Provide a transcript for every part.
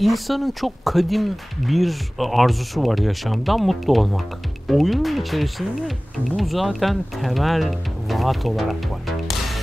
İnsanın çok kadim bir arzusu var yaşamdan mutlu olmak. Oyunun içerisinde bu zaten temel vaat olarak var.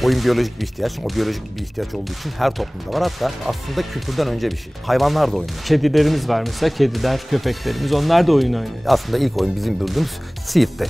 Oyun biyolojik bir ihtiyaç. O biyolojik bir ihtiyaç olduğu için her toplumda var. Hatta aslında kültürden önce bir şey. Hayvanlar da oynuyor. Kedilerimiz var mesela. Kediler, köpeklerimiz onlar da oyun oynuyor. Aslında ilk oyun bizim bildiğimiz Siirt'te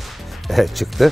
çıktı.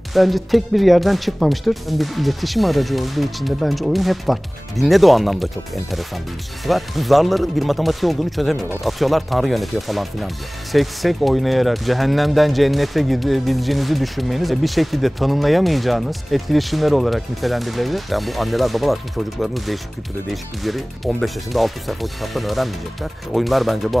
Bence tek bir yerden çıkmamıştır. Bir iletişim aracı olduğu için de bence oyun hep var. Dinle de o anlamda çok enteresan bir ilişkisi var. Zarların bir matematiği olduğunu çözemiyorlar. Atıyorlar Tanrı yönetiyor falan filan diye. Seksek oynayarak cehennemden cennete gidebileceğinizi düşünmeniz bir şekilde tanımlayamayacağınız etkileşimler olarak nitelendirilebilir. Yani bu anneler babalar şimdi çocuklarınız değişik kültüre, değişik bilgileri 15 yaşında 600 sayfa kitaptan öğrenmeyecekler. Oyunlar bence bu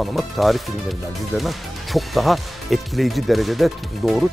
anlamda tarih filmlerinden, dizilerinden çok daha etkileyici derecede doğru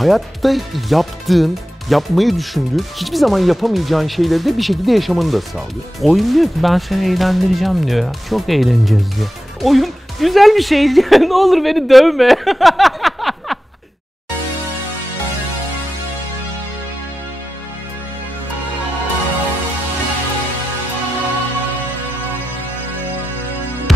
hayatta yaptığın, yapmayı düşündüğün, hiçbir zaman yapamayacağın şeyleri de bir şekilde yaşamanı da sağlıyor. Oyun diyor ki ben seni eğlendireceğim diyor ya. Çok eğleneceğiz diyor. Oyun güzel bir şey. ne olur beni dövme.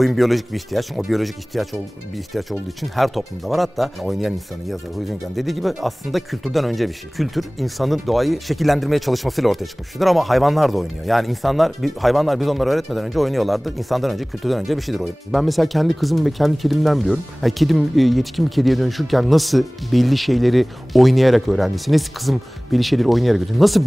Oyun biyolojik bir ihtiyaç. O biyolojik ihtiyaç ol, bir ihtiyaç olduğu için her toplumda var. Hatta oynayan insanın yazarı Huyzingan dediği gibi aslında kültürden önce bir şey. Kültür insanın doğayı şekillendirmeye çalışmasıyla ortaya çıkmış şeydir ama hayvanlar da oynuyor. Yani insanlar hayvanlar biz onları öğretmeden önce oynuyorlardı. İnsandan önce kültürden önce bir şeydir oyun. Ben mesela kendi kızım ve kendi kedimden biliyorum. Yani kedim e, yetişkin bir kediye dönüşürken nasıl belli şeyleri oynayarak öğrendiyse, nasıl kızım belli şeyleri oynayarak öğrendi. Nasıl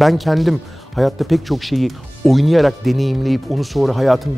ben kendim hayatta pek çok şeyi oynayarak deneyimleyip onu sonra hayatın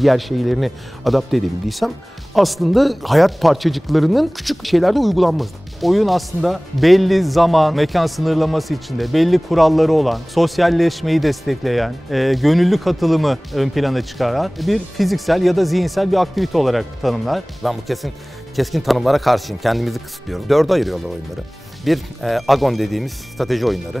diğer şeylerine adapte edebildiysem aslında hayat parçacıklarının küçük şeylerde uygulanması. Oyun aslında belli zaman, mekan sınırlaması içinde, belli kuralları olan, sosyalleşmeyi destekleyen, e, gönüllü katılımı ön plana çıkaran bir fiziksel ya da zihinsel bir aktivite olarak tanımlar. Ben bu kesin keskin tanımlara karşıyım. Kendimizi kısıtlıyoruz. Dörde ayırıyorlar oyunları. Bir e, Agon dediğimiz strateji oyunları,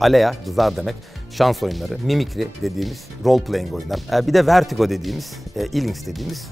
Alea, zar demek, şans oyunları, Mimikry dediğimiz role playing oyunlar. E, bir de Vertigo dediğimiz, e, Illings dediğimiz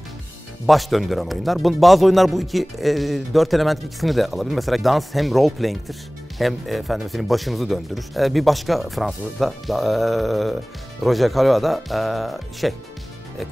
baş döndüren oyunlar. Bu, bazı oyunlar bu iki e, dört elementin ikisini de alabilir. Mesela dans hem role playing'tir hem e, efendim senin başınızı döndürür. E, bir başka Fransız'da da, e, Roger Calois'da e, şey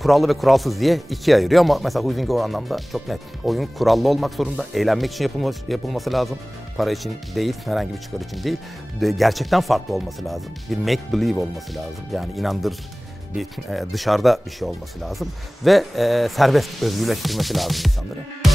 kurallı ve kuralsız diye ikiye ayırıyor ama mesela Huizing o anlamda çok net. Oyun kurallı olmak zorunda, eğlenmek için yapılması, yapılması lazım. Para için değil, herhangi bir çıkar için değil. De, gerçekten farklı olması lazım. Bir make believe olması lazım. Yani inandır bir e, dışarıda bir şey olması lazım ve e, serbest özgürleştirmesi lazım insanları.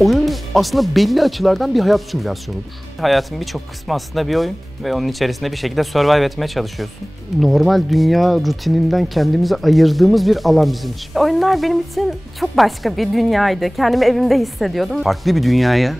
Oyun aslında belli açılardan bir hayat simülasyonudur. Hayatın birçok kısmı aslında bir oyun ve onun içerisinde bir şekilde survive etmeye çalışıyorsun. Normal dünya rutininden kendimizi ayırdığımız bir alan bizim için. Oyunlar benim için çok başka bir dünyaydı. Kendimi evimde hissediyordum. Farklı bir dünyaya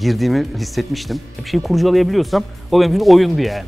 girdiğimi hissetmiştim. Bir şeyi kurcalayabiliyorsam o benim için oyundu yani.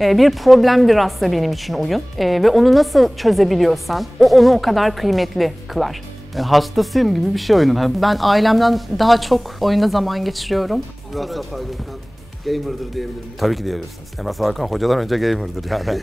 Ee, bir problemdir aslında benim için oyun ee, ve onu nasıl çözebiliyorsan o onu o kadar kıymetli kılar. E, hastasıyım gibi bir şey oyunun. Hani Ben ailemden daha çok oyunda zaman geçiriyorum. Emrah Safa Gökhan gamer'dır diyebilir miyim? Tabii ki diyebilirsiniz. Emrah Safa Gökhan hocadan önce gamer'dır yani.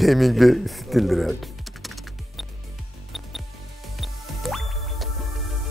Gaming bir stildir yani.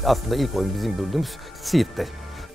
Aslında ilk oyun bizim bildiğimiz Siirt'te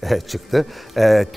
çıktı. Evet,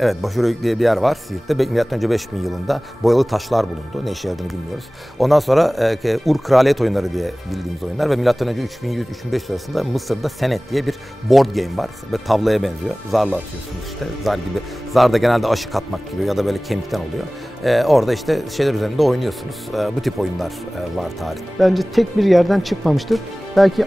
evet Başörük diye bir yer var Siirt'te. Milattan önce 5000 yılında boyalı taşlar bulundu. Ne işe yaradığını bilmiyoruz. Ondan sonra e, Ur Kraliyet oyunları diye bildiğimiz oyunlar ve milattan önce 3100-3500 arasında Mısır'da Senet diye bir board game var. Ve tavlaya benziyor. Zarla atıyorsunuz işte. Zar gibi. Zar da genelde aşı katmak gibi ya da böyle kemikten oluyor. E, orada işte şeyler üzerinde oynuyorsunuz. E, bu tip oyunlar e, var tarihte. Bence tek bir yerden çıkmamıştır. Belki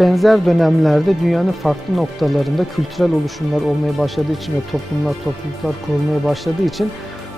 benzer dönemlerde dünyanın farklı noktalarında kültürel oluşumlar olmaya başladığı için ve toplumlar, topluluklar kurulmaya başladığı için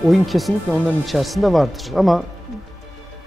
oyun kesinlikle onların içerisinde vardır. Ama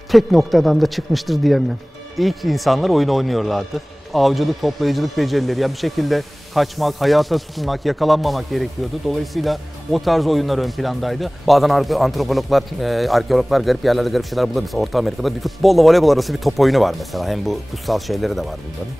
tek noktadan da çıkmıştır diyemem. İlk insanlar oyun oynuyorlardı. Avcılık, toplayıcılık becerileri ya bir şekilde kaçmak, hayata tutunmak, yakalanmamak gerekiyordu. Dolayısıyla O tarz oyunlar ön plandaydı. Bazen ar- antropologlar, e, arkeologlar garip yerlerde garip şeyler bulur. Mesela Orta Amerika'da bir futbolla voleybol arası bir top oyunu var mesela. Hem bu kutsal şeyleri de var bunların.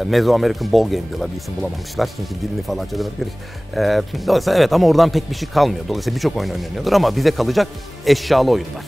E, Mesoamerican Ball Game diyorlar. Bir isim bulamamışlar. Çünkü dilini falan çözemedik. E, dolayısıyla evet ama oradan pek bir şey kalmıyor. Dolayısıyla birçok oyun oynanıyordur ama bize kalacak eşyalı oyunlar.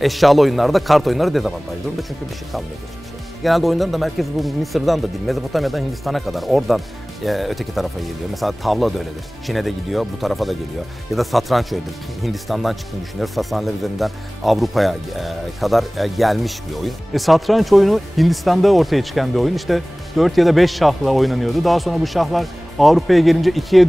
Eşyalı oyunlarda kart oyunları dezavantajlı durumda çünkü bir şey kalmıyor geçmişte. Genelde oyunların da merkezi bu Mısır'dan da değil, Mezopotamya'dan Hindistan'a kadar oradan e, öteki tarafa geliyor. Mesela tavla da öyledir. Çin'e de gidiyor, bu tarafa da geliyor. Ya da satranç öyledir. Hindistan'dan çıktığını düşünüyoruz. Sasaniler üzerinden Avrupa'ya e, kadar e, gelmiş bir oyun. E, satranç oyunu Hindistan'da ortaya çıkan bir oyun. İşte 4 ya da 5 şahla oynanıyordu. Daha sonra bu şahlar Avrupa'ya gelince ikiye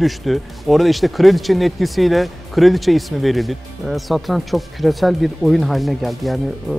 düştü. Orada işte kraliçenin etkisiyle kraliçe ismi verildi. E, satranç çok küresel bir oyun haline geldi. Yani e,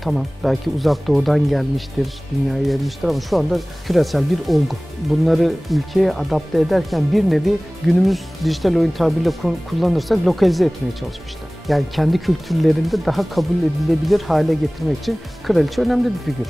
tamam belki uzak doğudan gelmiştir, dünyaya gelmiştir ama şu anda küresel bir olgu. Bunları ülkeye adapte ederken bir nevi günümüz dijital oyun tabiriyle ku- kullanırsak lokalize etmeye çalışmışlar. Yani kendi kültürlerinde daha kabul edilebilir hale getirmek için kraliçe önemli bir figür.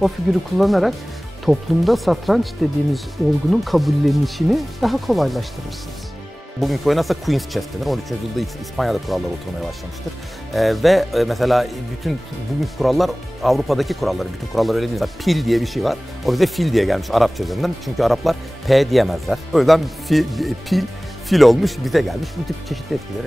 O figürü kullanarak toplumda satranç dediğimiz olgunun kabullenişini daha kolaylaştırırsınız. Bugünkü oyun aslında Queen's Chess denir. 13. yüzyılda İs- İspanya'da kurallar oturmaya başlamıştır. Ee, ve e, mesela bütün bugünkü kurallar Avrupa'daki kuralları, bütün kurallar öyle değil. Mesela pil diye bir şey var. O bize fil diye gelmiş Arapça üzerinden. Çünkü Araplar P diyemezler. O yüzden fi- pil fil olmuş bize gelmiş. Bu tip çeşitli etkileri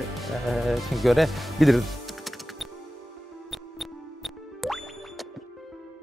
e, görebiliriz.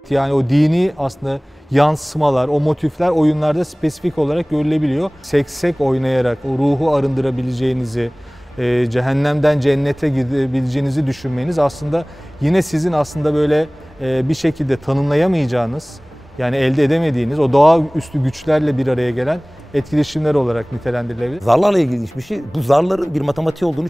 Yani o dini aslında yansımalar, o motifler oyunlarda spesifik olarak görülebiliyor. Seksek oynayarak o ruhu arındırabileceğinizi, e, cehennemden cennete gidebileceğinizi düşünmeniz aslında yine sizin aslında böyle e, bir şekilde tanımlayamayacağınız, yani elde edemediğiniz o doğaüstü güçlerle bir araya gelen etkileşimler olarak nitelendirilebilir. Zarlarla ilgili bir şey. Bu zarların bir matematiği olduğunu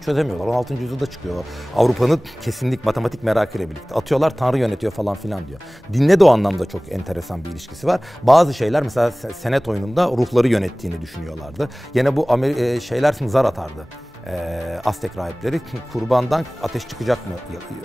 çözemiyorlar. 16. yüzyılda çıkıyor. Avrupa'nın kesinlik matematik merakıyla birlikte. Atıyorlar Tanrı yönetiyor falan filan diyor. Dinle de o anlamda çok enteresan bir ilişkisi var. Bazı şeyler mesela se- senet oyununda ruhları yönettiğini düşünüyorlardı. Yine bu Amer- e, şeyler zar atardı. Ee, Aztek rahipleri kurbandan ateş çıkacak mı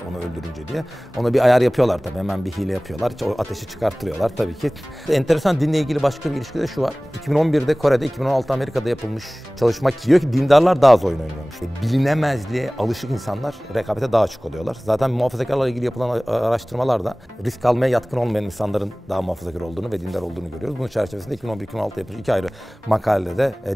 onu öldürünce diye. Ona bir ayar yapıyorlar tabii hemen bir hile yapıyorlar. O ateşi çıkarttırıyorlar tabii ki. Enteresan dinle ilgili başka bir ilişki de şu var. 2011'de Kore'de, 2016 Amerika'da yapılmış çalışma diyor ki dindarlar daha az oyun oynuyormuş. E, Bilinemezliğe alışık insanlar rekabete daha açık oluyorlar. Zaten muhafazakarlarla ilgili yapılan araştırmalarda risk almaya yatkın olmayan insanların daha muhafazakar olduğunu ve dindar olduğunu görüyoruz. Bunun çerçevesinde 2011-2016 yapılmış iki ayrı makalede e,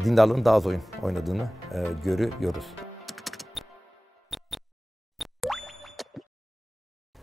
dindarların daha az oyun oynadığını e, görüyoruz.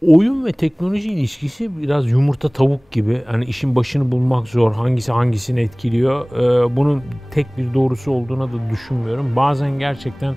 Oyun ve teknoloji ilişkisi biraz yumurta tavuk gibi. Hani işin başını bulmak zor. Hangisi hangisini etkiliyor. Ee, bunun tek bir doğrusu olduğuna da düşünmüyorum. Bazen gerçekten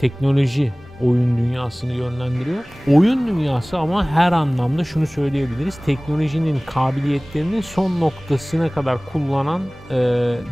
teknoloji oyun dünyasını yönlendiriyor. Oyun dünyası ama her anlamda şunu söyleyebiliriz. Teknolojinin kabiliyetlerini son noktasına kadar kullanan e,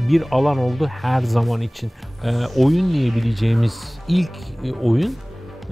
bir alan oldu her zaman için. E, oyun diyebileceğimiz ilk e, oyun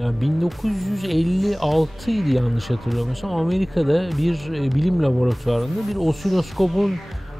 yani 1956 idi yanlış hatırlamıyorsam Amerika'da bir e, bilim laboratuvarında bir osiloskopun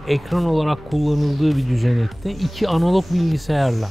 ekran olarak kullanıldığı bir düzenekte iki analog bilgisayarla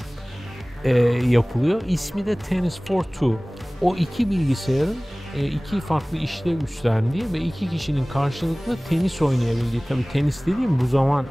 e, yapılıyor. İsmi de Tennis for Two. O iki bilgisayarın e, iki farklı işlev üstlendiği ve iki kişinin karşılıklı tenis oynayabildiği. Tabii tenis dediğim bu zaman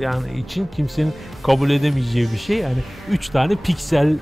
yani için kimsenin kabul edemeyeceği bir şey. Yani üç tane piksel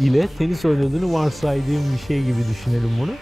ile tenis oynadığını varsaydığım bir şey gibi düşünelim bunu.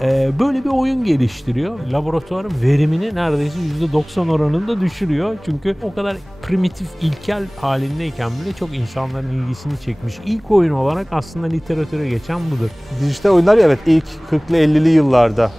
Ee, böyle bir oyun geliştiriyor. Laboratuvarın verimini neredeyse %90 oranında düşürüyor. Çünkü o kadar primitif, ilkel halindeyken bile çok insanların ilgisini çekmiş. İlk oyun olarak aslında literatüre geçen budur. Dijital oyunlar evet ilk 40'lı 50'li yıllarda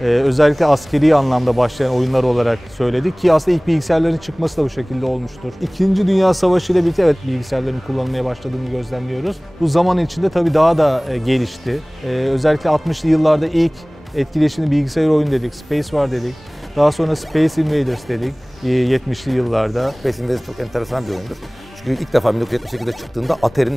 e, özellikle askeri anlamda başlayan oyunlar olarak söyledik ki aslında ilk bilgisayarların çıkması da bu şekilde olmuştur. İkinci Dünya Savaşı ile birlikte evet bilgisayarların kullanılmaya başladığını gözlemliyoruz. Bu zaman içinde tabii daha da e, gelişti. E, özellikle 60'lı yıllarda ilk etkileşimli bilgisayar oyun dedik, Space War dedik. Daha sonra Space Invaders dedik e, 70'li yıllarda. Space Invaders çok enteresan bir oyundur. Çünkü ilk defa 1978'de çıktığında Atari'nin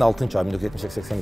altın çağı, 1978-82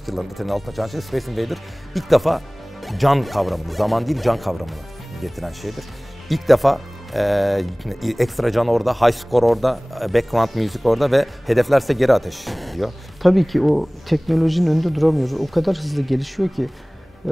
yıllarında Atari'nin altın çağı. Space Invader ilk defa can kavramını, zaman değil can kavramını getiren şeydir. İlk defa e, ekstra can orada, high score orada, background müzik orada ve hedeflerse geri ateş diyor. Tabii ki o teknolojinin önünde duramıyoruz. O kadar hızlı gelişiyor ki e,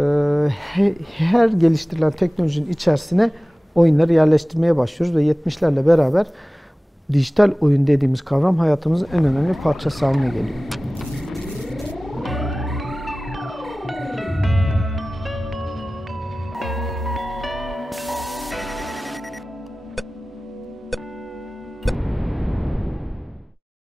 he- her geliştirilen teknolojinin içerisine oyunları yerleştirmeye başlıyoruz ve 70'lerle beraber dijital oyun dediğimiz kavram hayatımızın en önemli parçası haline geliyor.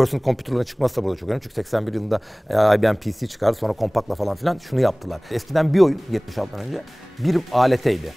Personal computer'ların çıkması da burada çok önemli. Çünkü 81 yılında e, IBM PC çıkardı. Sonra Compact'la falan filan şunu yaptılar. Eskiden bir oyun 76'dan önce bir aleteydi.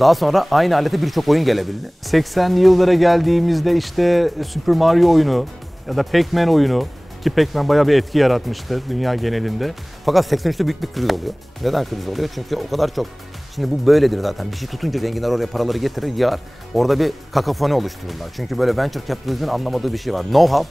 Daha sonra aynı alete birçok oyun gelebildi. 80'li yıllara geldiğimizde işte Super Mario oyunu ya da Pac-Man oyunu ki Pac-Man bayağı bir etki yaratmıştır dünya genelinde. Fakat 83'te büyük bir kriz oluyor. Neden kriz oluyor? Çünkü o kadar çok Şimdi bu böyledir zaten. Bir şey tutunca zenginler oraya paraları getirir, yağar. Orada bir kakafoni oluştururlar. Çünkü böyle venture capitalizmin anlamadığı bir şey var. Know-how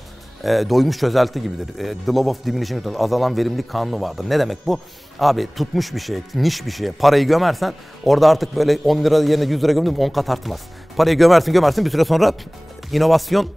e, doymuş çözelti gibidir. E, the law of diminishing returns, azalan verimlilik kanunu vardır. Ne demek bu? Abi tutmuş bir şey, niş bir şeye parayı gömersen orada artık böyle 10 lira yerine 100 lira gömdüm 10 kat artmaz. Parayı gömersin gömersin bir süre sonra inovasyon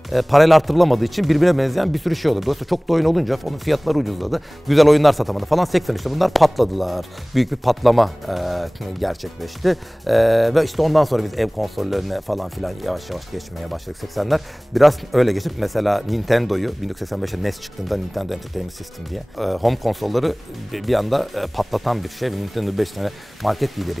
e, parayla arttırılamadığı için birbirine benzeyen bir sürü şey olur. Dolayısıyla çok da oyun olunca onun fiyatları ucuzladı. Güzel oyunlar satamadı falan. 83'te bunlar patladılar. Büyük bir patlama e, gerçekleşti. E, ve işte ondan sonra biz ev konsollerine falan filan yavaş yavaş geçmeye başladık 80'ler. Biraz öyle geçip mesela Nintendo'yu 1985'te NES çıktığında Nintendo Entertainment System diye e, home konsolları bir, bir anda e, patlatan bir şey. Nintendo 5 tane market lideri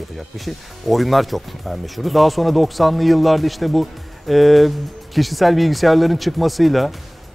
yapacak bir şey. Oyunlar çok e, meşhuruz. Daha sonra 90'lı yıllarda işte bu e, kişisel bilgisayarların çıkmasıyla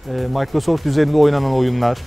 e, Microsoft üzerinde oynanan oyunlar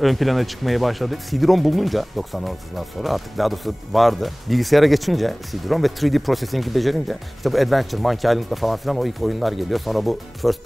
ön plana çıkmaya başladı. CD-ROM bulununca 90 ortasından sonra artık daha doğrusu vardı. Bilgisayara geçince CD-ROM ve 3D processing'i becerince işte bu Adventure, Monkey Island'da falan filan o ilk oyunlar geliyor. Sonra bu first,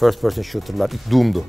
first person shooter'lar ilk Doom'du.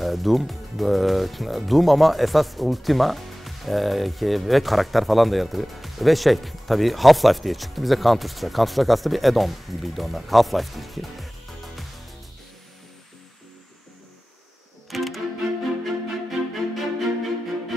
E, Doom, e, Doom ama esas Ultima e, ve karakter falan da yaratıyor. Ve şey tabii Half-Life diye çıktı bize Counter Strike. Counter Strike aslında bir add-on gibiydi onlar. Half-Life değil ki.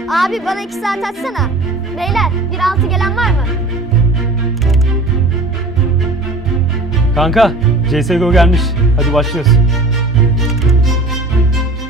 Abi bana iki saat açsana. Beyler bir altı gelen var mı? Kanka CSGO gelmiş. Hadi başlıyoruz.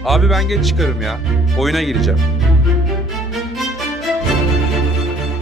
Abi ben geç çıkarım ya. Oyuna gireceğim.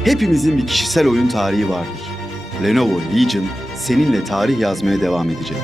Hepimizin bir kişisel oyun tarihi vardır. Lenovo Legion seninle tarih yazmaya devam edecek.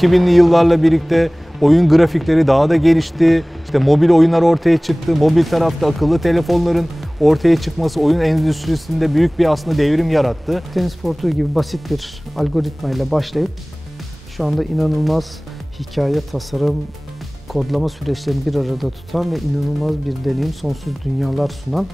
...2000'li yıllarla birlikte oyun grafikleri daha da gelişti. İşte mobil oyunlar ortaya çıktı. Mobil tarafta akıllı telefonların ortaya çıkması oyun endüstrisinde büyük bir aslında devrim yarattı. Tenis sportu gibi basit bir algoritmayla başlayıp şu anda inanılmaz hikaye, tasarım, kodlama süreçlerini bir arada tutan ve inanılmaz bir deneyim, sonsuz dünyalar sunan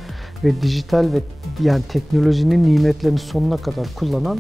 ve dijital ve yani teknolojinin nimetlerini sonuna kadar kullanan,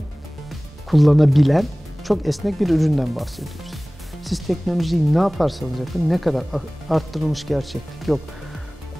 kullanabilen çok esnek bir üründen bahsediyoruz. Siz teknolojiyi ne yaparsanız yapın, ne kadar arttırılmış gerçeklik yok,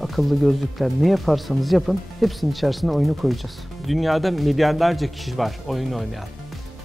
akıllı gözlükler ne yaparsanız yapın hepsinin içerisine oyunu koyacağız. Dünyada milyarlarca kişi var oyun oynayan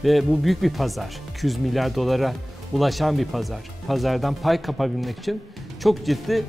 ve bu büyük bir pazar. 200 milyar dolara ulaşan bir pazar. Pazardan pay kapabilmek için çok ciddi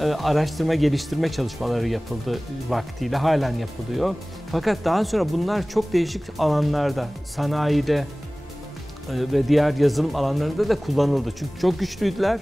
e, araştırma geliştirme çalışmaları yapıldı vaktiyle halen yapılıyor. Fakat daha sonra bunlar çok değişik alanlarda, sanayide e, ve diğer yazılım alanlarında da kullanıldı. Çünkü çok güçlüydüler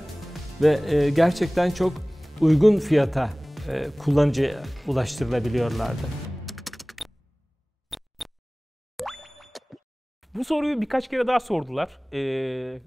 ve e, gerçekten çok uygun fiyata kullanıcıya ulaştırılabiliyorlardı. Bu soruyu birkaç kere daha sordular. Ee,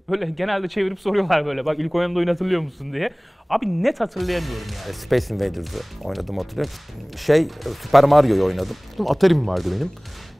böyle genelde çevirip soruyorlar böyle. Bak ilk oynadığında oyun hatırlıyor musun diye. Abi net hatırlayamıyorum yani. Space Invaders'ı oynadım hatırlıyorum. Şey Super Mario'yu oynadım. Atari'm vardı benim.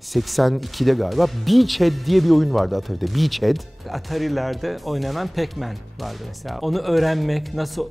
82'de galiba Beachhead diye bir oyun vardı Atari'de. Beachhead. Atari'lerde oynanan Pac-Man vardı mesela. Onu öğrenmek, nasıl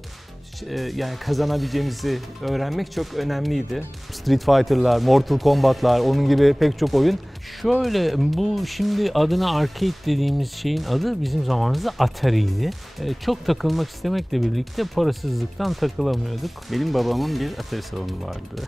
yani kazanabileceğimizi öğrenmek çok önemliydi. Street Fighter'lar, Mortal Kombat'lar, onun gibi pek çok oyun. Şöyle bu şimdi adına arcade dediğimiz şeyin adı bizim zamanımızda Atari'ydi. Çok takılmak istemekle birlikte parasızlıktan takılamıyorduk. Benim babamın bir Atari salonu vardı.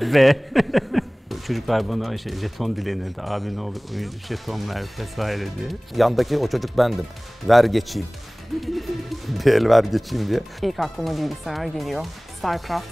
Ve çocuklar bana şey, jeton dilenirdi. Abi ne olur jeton ver vesaire diye. Yandaki o çocuk bendim. Ver geçeyim. bir el ver geçeyim diye. İlk aklıma bilgisayar geliyor. StarCraft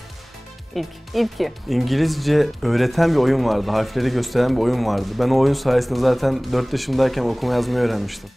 ilk, ilki. İngilizce öğreten bir oyun vardı, harfleri gösteren bir oyun vardı. Ben o oyun sayesinde zaten 4 yaşımdayken okuma yazmayı öğrenmiştim.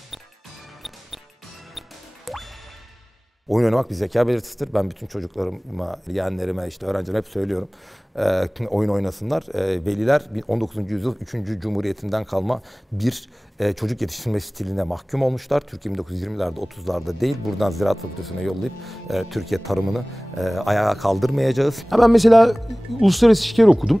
Oyun oynamak bir zeka belirtisidir. Ben bütün çocuklarıma, yeğenlerime, işte öğrencilerime hep söylüyorum. E, oyun oynasınlar. E, veliler 19. yüzyıl 3. Cumhuriyetinden kalma bir e, çocuk yetiştirme stiline mahkum olmuşlar. Türkiye 1920'lerde 30'larda değil. Buradan Ziraat Fakültesi'ne yollayıp e, Türkiye tarımını e, ayağa kaldırmayacağız. Ha ben mesela uluslararası ilişkiler okudum.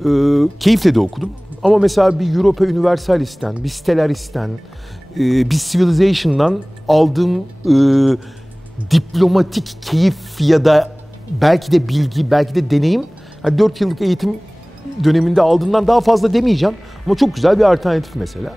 E, keyifle de okudum. Ama mesela bir Europa Universalist'ten, bir Stellaris'ten, e, bir Civilization'dan aldığım e, diplomatik keyif ya da belki de bilgi, belki de deneyim yani 4 yıllık eğitim döneminde aldığından daha fazla demeyeceğim ama çok güzel bir alternatif mesela.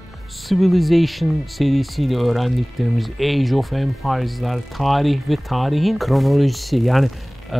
Civilization serisiyle öğrendiklerimiz, Age of Empires'lar, tarih ve tarihin kronolojisi yani e,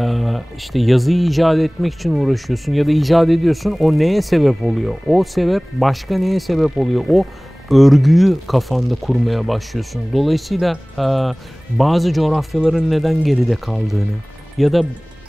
işte yazıyı icat etmek için uğraşıyorsun ya da icat ediyorsun o neye sebep oluyor? O sebep başka neye sebep oluyor? O örgüyü kafanda kurmaya başlıyorsun. Dolayısıyla e, bazı coğrafyaların neden geride kaldığını ya da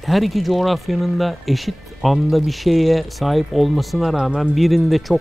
her iki coğrafyanın da eşit anda bir şeye sahip olmasına rağmen birinde çok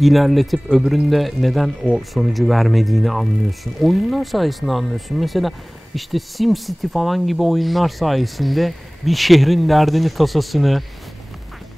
ilerletip öbüründe neden o sonucu vermediğini anlıyorsun. Oyunlar sayesinde anlıyorsun. Mesela işte SimCity falan gibi oyunlar sayesinde bir şehrin derdini, tasasını,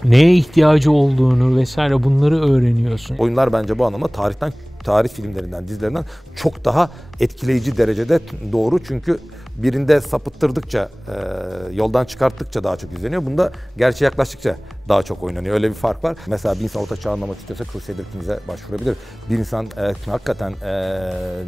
neye ihtiyacı olduğunu vesaire bunları öğreniyorsun. Oyunlar bence bu anlamda tarihten tarih filmlerinden, dizilerinden çok daha etkileyici derecede doğru. Çünkü birinde sapıttırdıkça, e, yoldan çıkarttıkça daha çok izleniyor. Bunda gerçeğe yaklaştıkça daha çok oynanıyor. Öyle bir fark var. Mesela bir insan orta çağ anlamak istiyorsa Crusader Kings'e başvurabilir. Bir insan e, hakikaten e,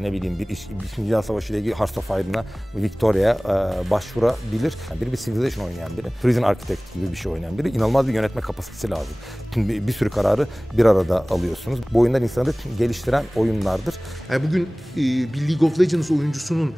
ne bileyim bir iş, bir Dünya Savaşı ile ilgili Hearts of Iron'a, Victoria'ya e, başvurabilir. Yani biri bir Civilization oynayan biri, Prison Architect gibi bir şey oynayan biri. inanılmaz bir yönetme kapasitesi lazım. Bir, bir sürü kararı bir arada alıyorsunuz. Bu oyunlar insanı geliştiren oyunlardır. Yani bugün e, bir League of Legends oyuncusunun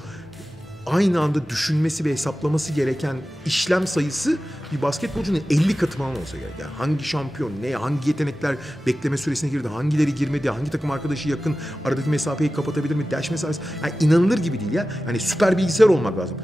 aynı anda düşünmesi ve hesaplaması gereken işlem sayısı bir basketbolcunun 50 katı falan olsa gerek. Yani hangi şampiyon, ne, hangi yetenekler bekleme süresine girdi, hangileri girmedi, hangi takım arkadaşı yakın, aradaki mesafeyi kapatabilir mi, dash mesafesi. Yani inanılır gibi değil ya. Yani süper bilgisayar olmak lazım.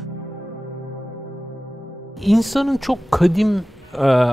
İnsanın çok kadim e,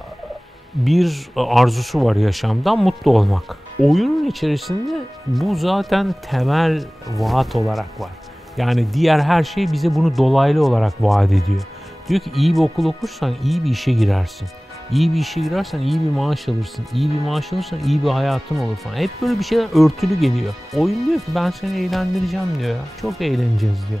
bir arzusu var yaşamda mutlu olmak. Oyunun içerisinde bu zaten temel vaat olarak var. Yani diğer her şey bize bunu dolaylı olarak vaat ediyor. Diyor ki iyi bir okul okursan iyi bir işe girersin. İyi bir işe girersen iyi bir maaş alırsın. İyi bir maaş alırsan iyi bir hayatın olur falan. Hep böyle bir şeyler örtülü geliyor. Oyun diyor ki ben seni eğlendireceğim diyor ya. Çok eğleneceğiz diyor.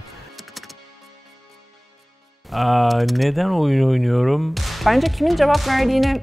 Aa, neden oyun oynuyorum? Bence kimin cevap verdiğine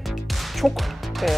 çok e,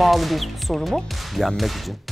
bağlı bir soru bu. Yenmek için.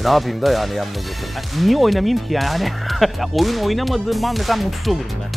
E ne yapayım da yani yenmek için. Niye oynamayayım ki yani? ya oyun oynamadığım an mesela mutsuz olurum ben.